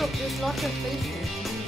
Look, there's lots of faces.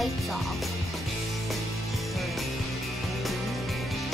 Lights off.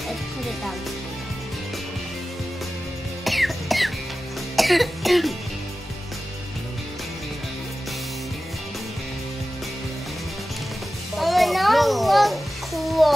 Let's put it down. Oh, now oh, look cool.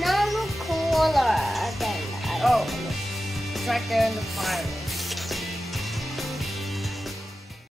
Now look cooler than that. Oh. It's right there in the fire.